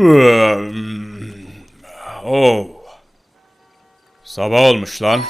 Hmm. Oh. Sabah olmuş lan.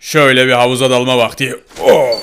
Şöyle bir havuza dalma vakti. Oh.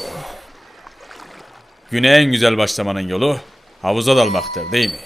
Güne en güzel başlamanın yolu havuza dalmaktır değil mi?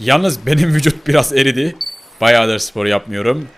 Yalnız benim vücut biraz eridi. Bayağıdır spor yapmıyorum.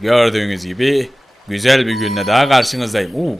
Gördüğünüz gibi güzel bir günle daha karşınızdayım. Uu,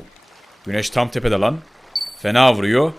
güneş tam tepede lan. Fena vuruyor.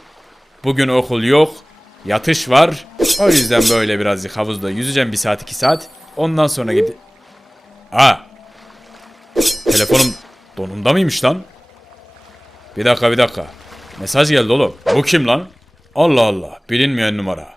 Bugün okul yok. Yatış var. O yüzden böyle birazcık havuzda yüzeceğim bir saat iki saat. Ondan sonra gidi... Aa! Telefonum donunda mıymış lan? Bir dakika bir dakika. Mesaj geldi oğlum. Bu kim lan? Allah Allah. Bilinmeyen numara.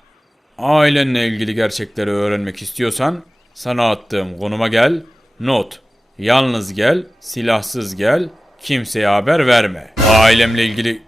Ailenle ilgili gerçekleri öğrenmek istiyorsan sana attığım konuma gel. Not. Yalnız gel, silahsız gel, kimseye haber verme. Ailemle ilgili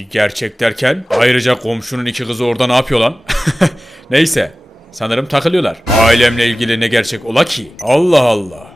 gerçek derken ayrıca komşunun iki kızı orada ne yapıyor lan? Neyse. Sanırım takılıyorlar. Ailemle ilgili ne gerçek ola ki? Allah Allah.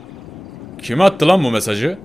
Kim attı lan bu mesajı?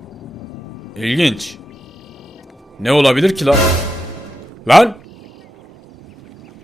İlginç. Ne olabilir ki lan? Lan?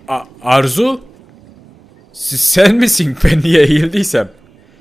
A- Arzu? S- sen misin ben niye eğildiysem?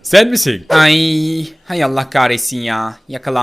Sen misin? Ay hay Allah kahretsin ya. Yakalandım.